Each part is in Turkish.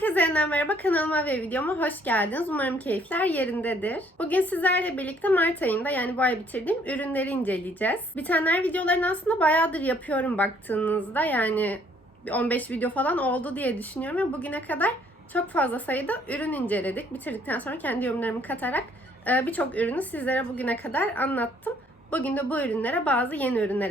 Herkese yeniden merhaba kanalıma ve videoma hoş geldiniz. Umarım keyifler yerindedir. Bugün sizlerle birlikte Mart ayında yani bu ay bitirdiğim ürünleri inceleyeceğiz. Bitenler videolarını aslında bayağıdır yapıyorum baktığınızda. Yani bir 15 video falan oldu diye düşünüyorum ve bugüne kadar çok fazla sayıda ürün inceledik. Bitirdikten sonra kendi yorumlarımı katarak e, birçok ürünü sizlere bugüne kadar anlattım. Bugün de bu ürünlere bazı yeni ürünler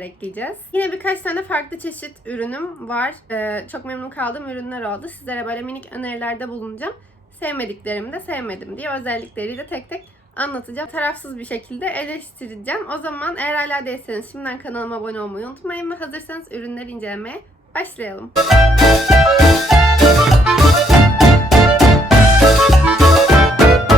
ekleyeceğiz. Yine birkaç tane farklı çeşit ürünüm var. Ee, çok memnun kaldığım ürünler oldu. Sizlere böyle minik önerilerde bulunacağım. Sevmediklerimi de sevmedim diye özellikleriyle tek tek anlatacağım. Tarafsız bir şekilde eleştireceğim. O zaman eğer hala değilseniz şimdiden kanalıma abone olmayı unutmayın ve hazırsanız ürünleri incelemeye başlayalım. Bu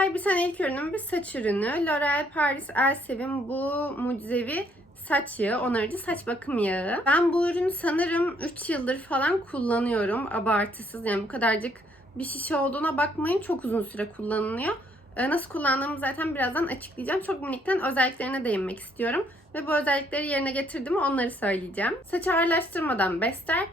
ay bir tane ilk ürünüm bir saç ürünü. L'Oreal Paris Elsevin bu mucizevi saç yağı, onarıcı saç bakım yağı. Ben bu ürünü sanırım 3 yıldır falan kullanıyorum. Abartısız yani bu kadarcık bir şişe olduğuna bakmayın. Çok uzun süre kullanılıyor. Ee, Nasıl kullandığımı zaten birazdan açıklayacağım. Çok minikten özelliklerine değinmek istiyorum. Ve bu özellikleri yerine getirdim onları söyleyeceğim. Saç ağırlaştırmadan besler,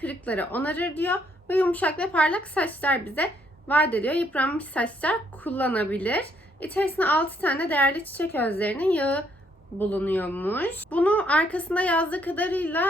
kırıkları onarır diyor. Ve yumuşak ve parlak saçlar bize vaat ediyor. Yıpranmış saçlar kullanabilir. İçerisinde 6 tane değerli çiçek özlerinin yağı bulunuyormuş. Bunu arkasında yazdığı kadarıyla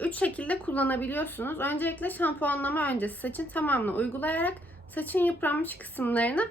3 şekilde kullanabiliyorsunuz. Öncelikle şampuanlama öncesi saçın tamamını uygulayarak saçın yıpranmış kısımlarını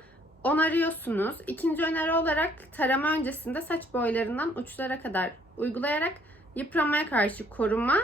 onarıyorsunuz. İkinci öneri olarak tarama öncesinde saç boylarından uçlara kadar uygulayarak yıpranmaya karşı koruma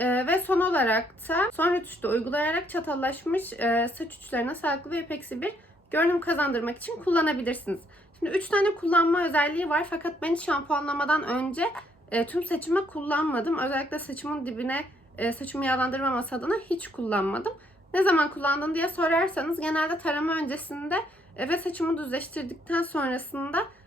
ee, ve son olarak da son rötuşta uygulayarak çatallaşmış e, saç uçlarına sağlıklı ve ipeksi bir görünüm kazandırmak için kullanabilirsiniz. Şimdi 3 tane kullanma özelliği var fakat ben şampuanlamadan önce e, tüm saçıma kullanmadım. Özellikle saçımın dibine e, saçımı yağlandırmaması adına hiç kullanmadım. Ne zaman kullandın diye sorarsanız genelde tarama öncesinde e, ve saçımı düzleştirdikten sonrasında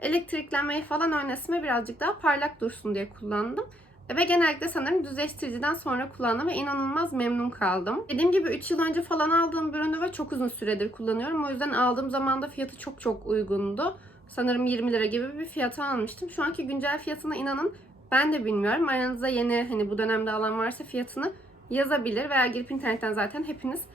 elektriklenmeyi falan önlesime birazcık daha parlak dursun diye kullandım. Ve genellikle sanırım düzleştiriciden sonra kullandım ve inanılmaz memnun kaldım. Dediğim gibi 3 yıl önce falan aldığım bir ürünü ve çok uzun süredir kullanıyorum. O yüzden aldığım zaman da fiyatı çok çok uygundu. Sanırım 20 lira gibi bir fiyata almıştım. Şu anki güncel fiyatına inanın ben de bilmiyorum. Aranızda yeni hani bu dönemde alan varsa fiyatını yazabilir veya girip internetten zaten hepiniz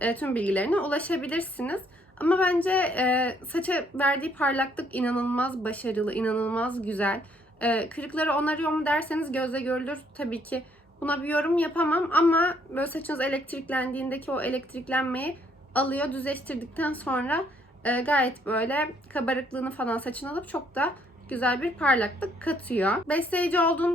e, tüm bilgilerine ulaşabilirsiniz. Ama bence e, saça verdiği parlaklık inanılmaz başarılı, inanılmaz güzel. Ee, kırıkları onarıyor mu derseniz gözle görülür tabii ki. Buna bir yorum yapamam ama böyle saçınız elektriklendiğindeki o elektriklenmeyi alıyor. Düzleştirdikten sonra e, gayet böyle kabarıklığını falan saçın alıp çok da güzel bir parlaklık katıyor. Besleyici olduğunu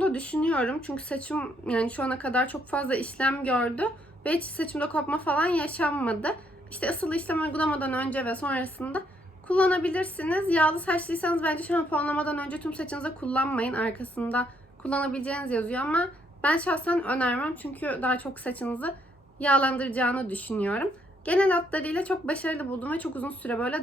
da düşünüyorum. Çünkü saçım yani şu ana kadar çok fazla işlem gördü. Ve hiç saçımda kopma falan yaşanmadı. İşte ısılı işlem uygulamadan önce ve sonrasında kullanabilirsiniz. Yağlı saçlıysanız bence şampuanlamadan önce tüm saçınıza kullanmayın. Arkasında kullanabileceğiniz yazıyor ama ben şahsen önermem çünkü daha çok saçınızı yağlandıracağını düşünüyorum. Genel hatlarıyla çok başarılı buldum ve çok uzun süre böyle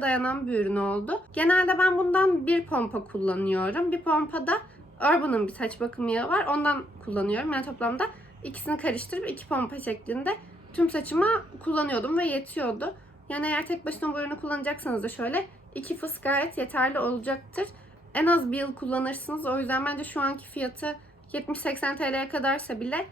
dayanan bir ürün oldu. Genelde ben bundan bir pompa kullanıyorum. Bir pompada Urban'ın bir saç bakım yağı var. Ondan kullanıyorum. Yani toplamda ikisini karıştırıp iki pompa şeklinde tüm saçıma kullanıyordum ve yetiyordu. Yani eğer tek başına bu ürünü kullanacaksanız da şöyle iki fıs gayet yeterli olacaktır. En az bir yıl kullanırsınız. O yüzden bence şu anki fiyatı 70-80 TL'ye kadarsa bile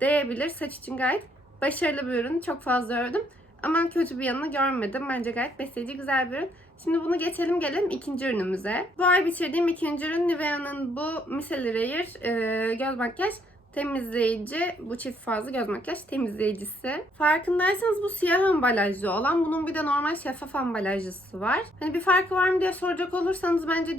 değebilir. Saç için gayet başarılı bir ürün. Çok fazla övdüm. Ama kötü bir yanını görmedim. Bence gayet besleyici güzel bir ürün. Şimdi bunu geçelim gelelim ikinci ürünümüze. Bu ay bitirdiğim ikinci ürün Nivea'nın bu Micellar Air e, göz makyaj temizleyici. Bu çift fazlı göz makyaj temizleyicisi. Farkındaysanız bu siyah ambalajlı olan. Bunun bir de normal şeffaf ambalajlısı var. Hani bir farkı var mı diye soracak olursanız bence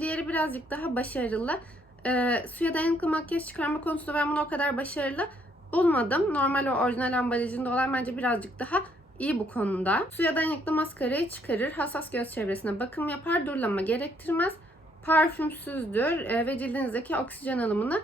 diğeri birazcık daha başarılı. Ee, suya dayanıklı makyaj çıkarma konusunda ben bunu o kadar başarılı bulmadım. Normal o orijinal ambalajında olan bence birazcık daha iyi bu konuda. Suya dayanıklı maskarayı çıkarır. Hassas göz çevresine bakım yapar. Durulama gerektirmez. Parfümsüzdür e, ve cildinizdeki oksijen alımını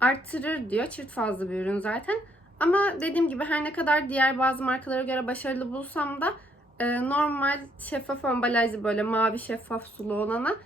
arttırır diyor. Çift fazla bir ürün zaten. Ama dediğim gibi her ne kadar diğer bazı markalara göre başarılı bulsam da e, normal şeffaf ambalajlı böyle mavi şeffaf sulu olana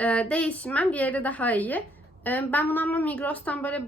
e, değişmem. Diğeri daha iyi. E, ben bunu ama Migros'tan böyle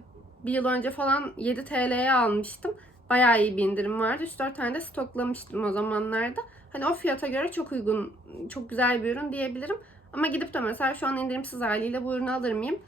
bir yıl önce falan 7 TL'ye almıştım. Bayağı iyi bir indirim vardı. 3-4 tane de stoklamıştım o zamanlarda. Hani o fiyata göre çok uygun, çok güzel bir ürün diyebilirim. Ama gidip de mesela şu an indirimsiz haliyle bu ürünü alır mıyım?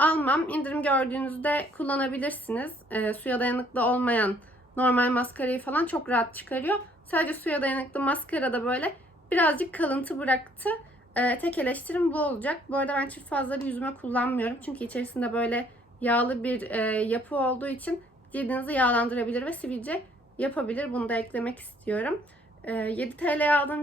Almam. İndirim gördüğünüzde kullanabilirsiniz. E, suya dayanıklı olmayan normal maskarayı falan çok rahat çıkarıyor. Sadece suya dayanıklı maskarada böyle birazcık kalıntı bıraktı. Ee, tek eleştirim bu olacak. Bu arada ben çift fazları yüzüme kullanmıyorum. Çünkü içerisinde böyle yağlı bir e, yapı olduğu için cildinizi yağlandırabilir ve sivilce yapabilir. Bunu da eklemek istiyorum. E, 7 TL aldığım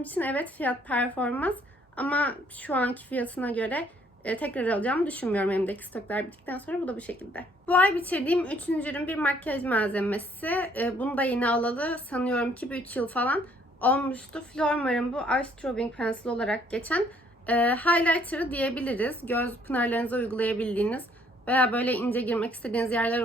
için evet fiyat performans ama şu anki fiyatına göre e, tekrar alacağımı düşünmüyorum elimdeki stoklar bittikten sonra. Bu da bu şekilde. Bu ay bitirdiğim üçüncü ürün bir makyaj malzemesi. E, bunu da yeni alalı sanıyorum ki bir 3 yıl falan olmuştu. Flormar'ın bu Eye Strobing Pencil olarak geçen e, highlighter'ı diyebiliriz. Göz pınarlarınıza uygulayabildiğiniz veya böyle ince girmek istediğiniz yerlere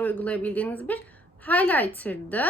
uygulayabildiğiniz bir highlighter'dı.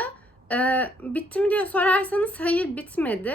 E, bitti mi diye sorarsanız hayır bitmedi.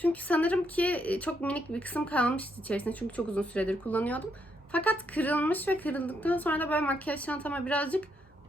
Çünkü sanırım ki çok minik bir kısım kalmıştı içerisinde. Çünkü çok uzun süredir kullanıyordum. Fakat kırılmış ve kırıldıktan sonra da böyle makyaj çantama birazcık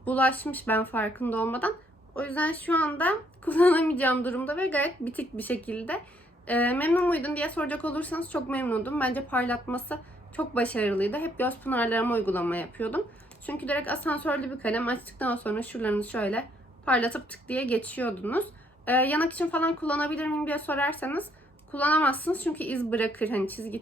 bulaşmış ben farkında olmadan. O yüzden şu anda kullanamayacağım durumda ve gayet bitik bir şekilde. E, memnun muydun diye soracak olursanız çok memnundum. Bence parlatması çok başarılıydı. Hep göz pınarlarıma uygulama yapıyordum. Çünkü direkt asansörlü bir kalem açtıktan sonra şuralarını şöyle parlatıp tık diye geçiyordunuz. E, yanak için falan kullanabilir miyim diye sorarsanız kullanamazsınız. Çünkü iz bırakır hani çizgi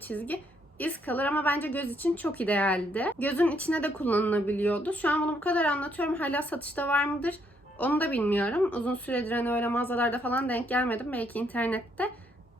çizgi iz kalır ama bence göz için çok idealdi. Gözün içine de kullanılabiliyordu. Şu an bunu bu kadar anlatıyorum. Hala satışta var mıdır? Onu da bilmiyorum. Uzun süredir hani öyle mağazalarda falan denk gelmedim. Belki internette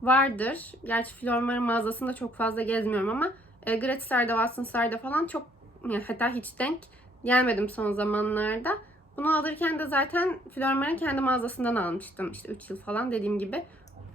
vardır. Gerçi Flormar'ın mağazasında çok fazla gezmiyorum ama e, Gratis'lerde, Watson's'larda falan çok yani hatta hiç denk gelmedim son zamanlarda. Bunu alırken de zaten Flormar'ın kendi mağazasından almıştım. İşte 3 yıl falan dediğim gibi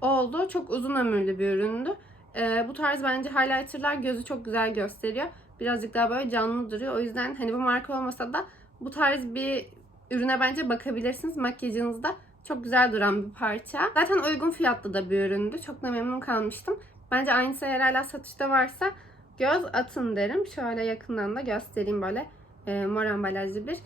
oldu. Çok uzun ömürlü bir üründü. Ee, bu tarz bence highlighterlar gözü çok güzel gösteriyor. Birazcık daha böyle canlı duruyor. O yüzden hani bu marka olmasa da bu tarz bir ürüne bence bakabilirsiniz. Makyajınızda çok güzel duran bir parça. Zaten uygun fiyatlı da bir üründü. Çok da memnun kalmıştım. Bence aynısı eğer hala satışta varsa göz atın derim. Şöyle yakından da göstereyim böyle e, mor ambalajlı bir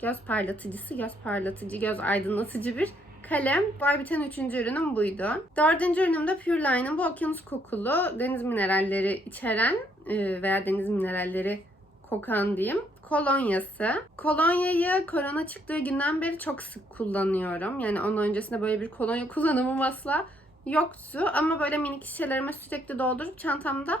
göz parlatıcısı, göz parlatıcı, göz aydınlatıcı bir kalem. Ay biten üçüncü ürünüm buydu. Dördüncü ürünüm de Pure Line'ın bu okyanus kokulu deniz mineralleri içeren e, veya deniz mineralleri kokan diyeyim kolonyası. Kolonyayı korona çıktığı günden beri çok sık kullanıyorum. Yani onun öncesinde böyle bir kolonya kullanımım asla yoktu. Ama böyle minik şişelerime sürekli doldurup çantamda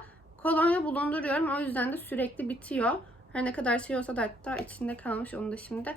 kolonya bulunduruyorum. O yüzden de sürekli bitiyor. Her ne kadar şey olsa da hatta içinde kalmış. Onu da şimdi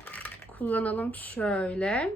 kullanalım şöyle.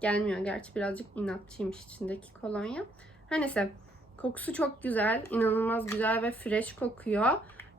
Gelmiyor gerçi birazcık inatçıymış içindeki kolonya. Her neyse kokusu çok güzel. inanılmaz güzel ve fresh kokuyor.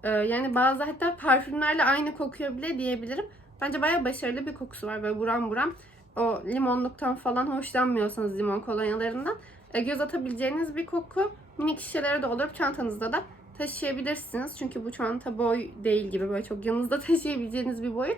Ee, yani bazı hatta parfümlerle aynı kokuyor bile diyebilirim. Bence bayağı başarılı bir kokusu var. Böyle buram buram. O limonluktan falan hoşlanmıyorsanız limon kolonyalarından e, göz atabileceğiniz bir koku. Minik şişelere doldurup çantanızda da taşıyabilirsiniz. Çünkü bu çanta boy değil gibi böyle çok yanınızda taşıyabileceğiniz bir boyut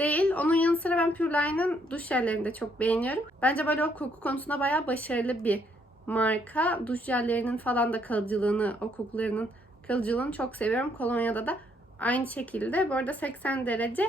değil. Onun yanı sıra ben Pure Line'ın duş jellerini de çok beğeniyorum. Bence böyle o koku konusunda bayağı başarılı bir marka. Duş jellerinin falan da kalıcılığını, o kokularının kalıcılığını çok seviyorum. Kolonya'da da aynı şekilde. Bu arada 80 derece.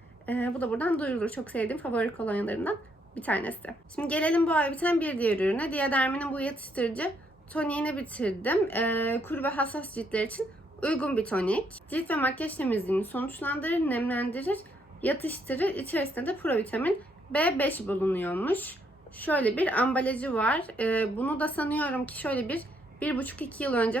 Ee, bu da buradan duyurulur. Çok sevdiğim favori kolonyalarından bir tanesi. Şimdi gelelim bu ay biten bir diğer ürüne. Diadermi'nin bu yatıştırıcı toniğini bitirdim. Ee, kuru ve hassas ciltler için uygun bir tonik. Cilt ve makyaj temizliğini sonuçlandırır, nemlendirir, yatıştırır. İçerisinde de provitamin B5 bulunuyormuş. Şöyle bir ambalajı var. Ee, bunu da sanıyorum ki şöyle bir bir buçuk iki yıl önce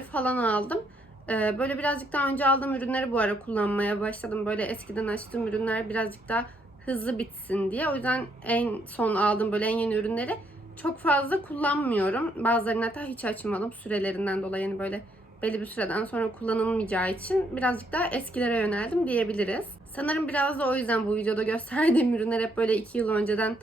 falan aldım. Ee, böyle birazcık daha önce aldığım ürünleri bu ara kullanmaya başladım. Böyle eskiden açtığım ürünler birazcık daha hızlı bitsin diye. O yüzden en son aldığım böyle en yeni ürünleri çok fazla kullanmıyorum. Bazılarını hatta hiç açmadım sürelerinden dolayı. Yani böyle belli bir süreden sonra kullanılmayacağı için birazcık daha eskilere yöneldim diyebiliriz. Sanırım biraz da o yüzden bu videoda gösterdiğim ürünler hep böyle 2 yıl önceden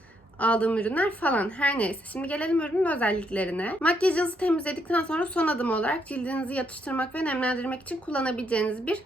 aldığım ürünler falan. Her neyse. Şimdi gelelim ürünün özelliklerine. Makyajınızı temizledikten sonra son adım olarak cildinizi yatıştırmak ve nemlendirmek için kullanabileceğiniz bir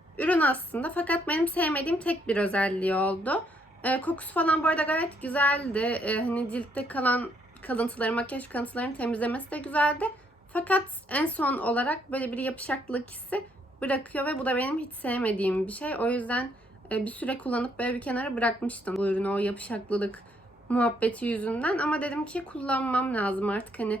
ürün aslında. Fakat benim sevmediğim tek bir özelliği oldu. Ee, kokusu falan bu arada gayet güzeldi. Ee, hani ciltte kalan kalıntıları, makyaj kalıntılarını temizlemesi de güzeldi. Fakat en son olarak böyle bir yapışaklılık hissi bırakıyor ve bu da benim hiç sevmediğim bir şey. O yüzden e, bir süre kullanıp böyle bir kenara bırakmıştım bu ürünü o yapışaklılık muhabbeti yüzünden. Ama dedim ki kullanmam lazım artık hani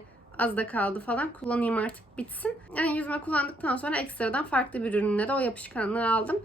az da kaldı falan kullanayım artık bitsin. Yani yüzüme kullandıktan sonra ekstradan farklı bir ürünle de o yapışkanlığı aldım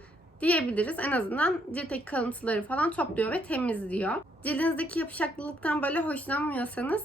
diyebiliriz. En azından ciltteki kalıntıları falan topluyor ve temizliyor. Cildinizdeki yapışaklılıktan böyle hoşlanmıyorsanız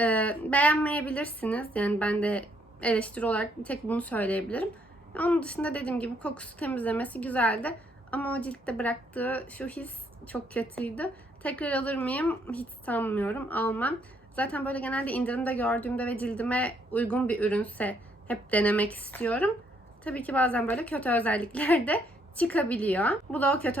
Ee, beğenmeyebilirsiniz. Yani ben de eleştiri olarak bir tek bunu söyleyebilirim. Onun dışında dediğim gibi kokusu temizlemesi güzeldi. Ama o ciltte bıraktığı şu his çok kötüydü. Tekrar alır mıyım? Hiç sanmıyorum. Almam. Zaten böyle genelde indirimde gördüğümde ve cildime uygun bir ürünse hep denemek istiyorum. Tabii ki bazen böyle kötü özellikler de çıkabiliyor. Bu da o kötü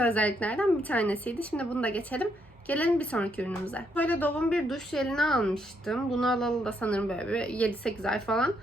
özelliklerden bir tanesiydi. Şimdi bunu da geçelim. Gelelim bir sonraki ürünümüze. Böyle Dove'un bir duş jelini almıştım. Bunu alalı da sanırım böyle bir 7-8 ay falan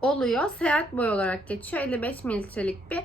oluyor. Seyahat boyu olarak geçiyor. 55 mililitrelik bir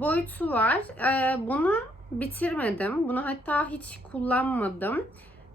boyutu var. Ee, bunu bitirmedim. Bunu hatta hiç kullanmadım.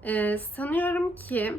Ee, sanıyorum ki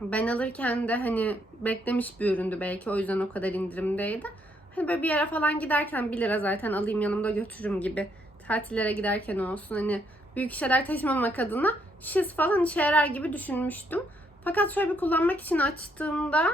ben alırken de hani beklemiş bir üründü belki. O yüzden o kadar indirimdeydi. Hani böyle bir yere falan giderken 1 lira zaten alayım yanımda götürürüm gibi. Tatillere giderken olsun hani büyük şeyler taşımamak adına şiz falan işe yarar gibi düşünmüştüm. Fakat şöyle bir kullanmak için açtığımda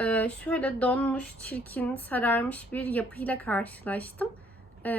e, şöyle donmuş, çirkin, sararmış bir yapıyla karşılaştım. E,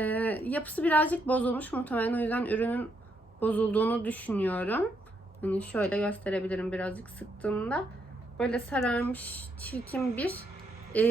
yapısı birazcık bozulmuş muhtemelen o yüzden ürünün bozulduğunu düşünüyorum. Hani şöyle gösterebilirim birazcık sıktığımda. Böyle sararmış, çirkin bir e,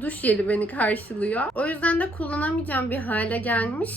duş jeli beni karşılıyor. O yüzden de kullanamayacağım bir hale gelmiş.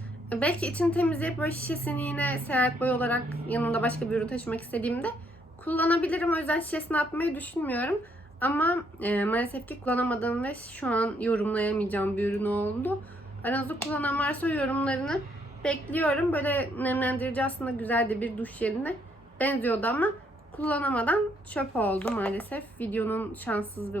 Belki içini temizleyip böyle şişesini yine seyahat boyu olarak yanımda başka bir ürün taşımak istediğimde kullanabilirim. O yüzden şişesini atmayı düşünmüyorum. Ama e, maalesef ki kullanamadığım ve şu an yorumlayamayacağım bir ürün oldu. Aranızda kullanan varsa yorumlarını bekliyorum. Böyle nemlendirici aslında güzel de bir duş jeline benziyordu ama kullanamadan çöp oldu maalesef. Videonun şanssız ve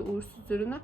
uğursuz ürünü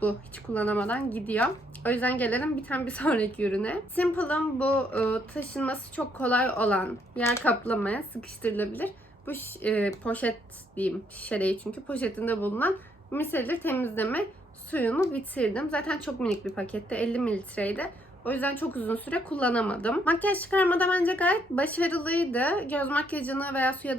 bu. Hiç kullanamadan gidiyor. O yüzden gelelim bir tane bir sonraki ürüne. Simple'ın bu e, taşınması çok kolay olan yer kaplamaya sıkıştırılabilir. Bu e, poşet diyeyim şişe çünkü poşetinde bulunan miselir temizleme suyunu bitirdim. Zaten çok minik bir pakette 50 mililitreydi. O yüzden çok uzun süre kullanamadım. Makyaj çıkarmada bence gayet başarılıydı. Göz makyajını veya suya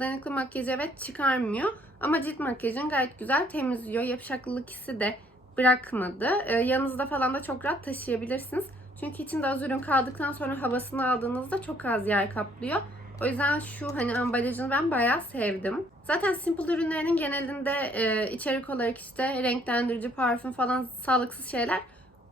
dayanıklı makyajı evet çıkarmıyor. Ama cilt makyajını gayet güzel temizliyor. Yapışaklılık hissi de bırakmadı. Ee, yanınızda falan da çok rahat taşıyabilirsiniz. Çünkü içinde az ürün kaldıktan sonra havasını aldığınızda çok az yer kaplıyor. O yüzden şu hani ambalajını ben bayağı sevdim. Zaten Simple ürünlerinin genelinde e, içerik olarak işte renklendirici, parfüm falan sağlıksız şeyler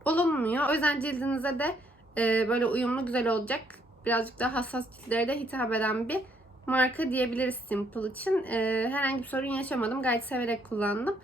olunmuyor. O yüzden cildinize de e, böyle uyumlu güzel olacak. Birazcık daha hassas ciltlere de hitap eden bir marka diyebiliriz Simple için. E, herhangi bir sorun yaşamadım. Gayet severek kullandım.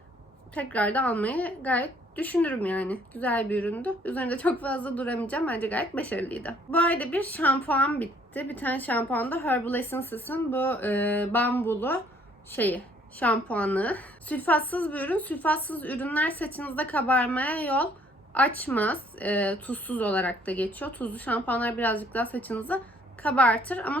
Tekrar da almayı gayet düşünürüm yani. Güzel bir üründü. Üzerinde çok fazla duramayacağım. Bence gayet başarılıydı. Bu ayda bir şampuan bitti. Bir tane şampuan da Herbal Essence'ın bu e, bambulu şeyi şampuanı. Sülfatsız bir ürün. Sülfatsız ürünler saçınızda kabarmaya yol açmaz. E, tuzsuz olarak da geçiyor. Tuzlu şampuanlar birazcık daha saçınızı kabartır ama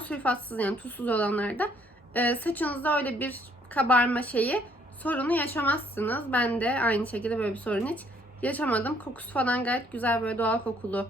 sülfatsız yani tuzsuz olanlarda e, saçınızda öyle bir kabarma şeyi sorunu yaşamazsınız. Ben de aynı şekilde böyle bir sorun hiç yaşamadım. Kokusu falan gayet güzel böyle doğal kokulu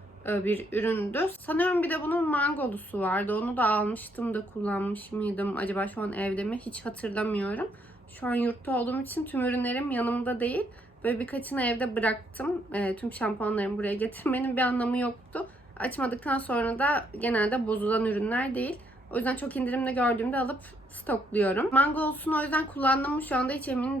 e, bir üründü. Sanıyorum bir de bunun mangolusu vardı. Onu da almıştım da kullanmış mıydım? Acaba şu an evde mi? Hiç hatırlamıyorum. Şu an yurtta olduğum için tüm ürünlerim yanımda değil. Böyle birkaçını evde bıraktım. E, tüm şampuanlarımı buraya getirmenin bir anlamı yoktu. Açmadıktan sonra da genelde bozulan ürünler değil. O yüzden çok indirimde gördüğümde alıp stokluyorum. Mangols'unu o yüzden kullandım mı şu anda hiç emin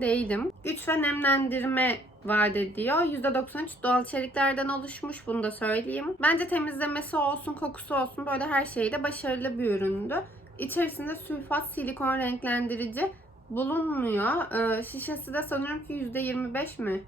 değilim. Güç ve nemlendirme vaat ediyor. %93 doğal içeriklerden oluşmuş bunu da söyleyeyim. Bence temizlemesi olsun, kokusu olsun böyle her şeyde başarılı bir üründü. İçerisinde sülfat silikon renklendirici bulunmuyor. Ee, şişesi de sanıyorum ki %25 mi?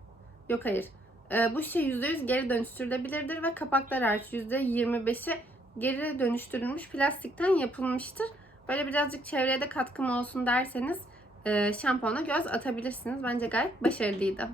Yok hayır. Ee, bu şişe %100 geri dönüştürülebilirdir ve kapaklar hariç %25'i geri dönüştürülmüş plastikten yapılmıştır. Böyle birazcık çevreye de katkım olsun derseniz e, şampuana göz atabilirsiniz. Bence gayet başarılıydı.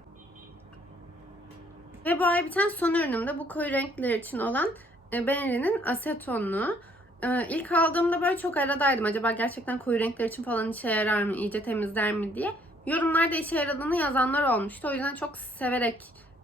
Ve bu ay biten son ürünüm de bu koyu renkler için olan e, Benri'nin asetonlu. E, ilk aldığımda böyle çok aradaydım. Acaba gerçekten koyu renkler için falan işe yarar mı, iyice temizler mi diye. Yorumlarda işe yaradığını yazanlar olmuştu. O yüzden çok severek,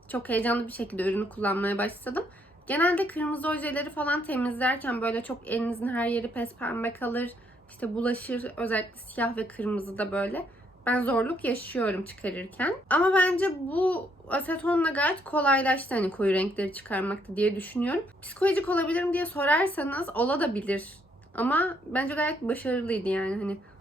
çok heyecanlı bir şekilde ürünü kullanmaya başladım. Genelde kırmızı ojeleri falan temizlerken böyle çok elinizin her yeri pes pembe kalır. İşte bulaşır özellikle siyah ve kırmızı da böyle. Ben zorluk yaşıyorum çıkarırken. Ama bence bu asetonla gayet kolaylaştı hani koyu renkleri çıkarmakta diye düşünüyorum. Psikolojik olabilir mi diye sorarsanız olabilir. Ama bence gayet başarılıydı yani hani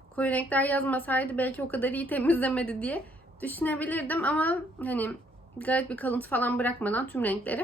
koyu renkler yazmasaydı belki o kadar iyi temizlemedi diye düşünebilirdim ama hani gayet bir kalıntı falan bırakmadan tüm renkleri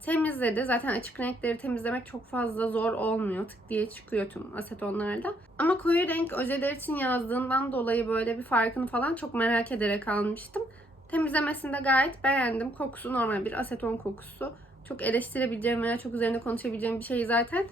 temizledi. Zaten açık renkleri temizlemek çok fazla zor olmuyor. Tık diye çıkıyor tüm asetonlarda. Ama koyu renk ojeler için yazdığından dolayı böyle bir farkını falan çok merak ederek almıştım. Temizlemesini de gayet beğendim. Kokusu normal bir aseton kokusu. Çok eleştirebileceğim veya çok üzerine konuşabileceğim bir şey zaten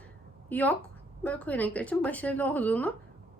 yok. Böyle koyu renkler için başarılı olduğunu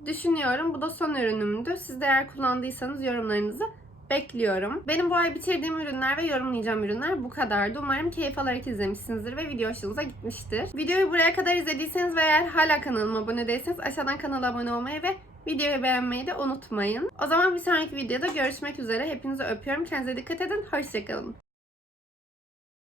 düşünüyorum. Bu da son ürünümdü. Siz de eğer kullandıysanız yorumlarınızı bekliyorum. Benim bu ay bitirdiğim ürünler ve yorumlayacağım ürünler bu kadardı. Umarım keyif alarak izlemişsinizdir ve video hoşunuza gitmiştir. Videoyu buraya kadar izlediyseniz ve eğer hala kanalıma abone değilseniz aşağıdan kanala abone olmayı ve videoyu beğenmeyi de unutmayın. O zaman bir sonraki videoda görüşmek üzere. Hepinizi öpüyorum. Kendinize dikkat edin. Hoşçakalın.